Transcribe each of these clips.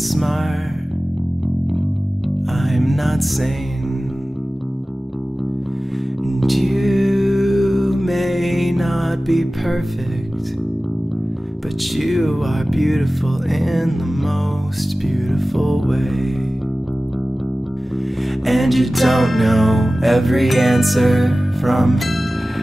smart. I'm not sane. And you may not be perfect, but you are beautiful in the most beautiful way. And you don't know every answer from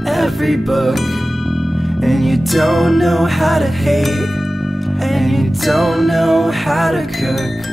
every book. And you don't know how to hate. Don't know how to cook.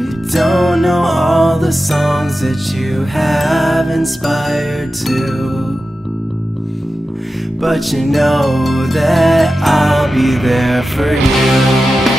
You don't know all the songs that you have inspired to. But you know that I'll be there for you.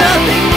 nothing.